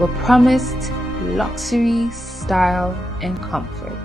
We're promised luxury, style, and comfort.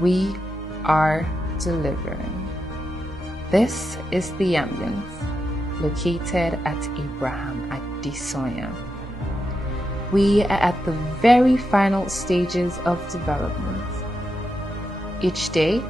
We are delivering. This is the Ambiance located at Abraham Adesanya. We are at the very final stages of development. Each day,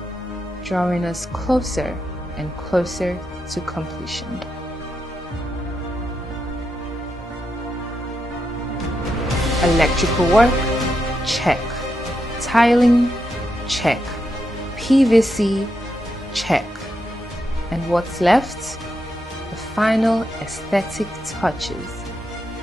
drawing us closer and closer to completion. Electrical work? Check. Tiling? Check. PVC? Check. And what's left? The final aesthetic touches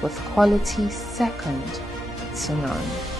with quality second to none.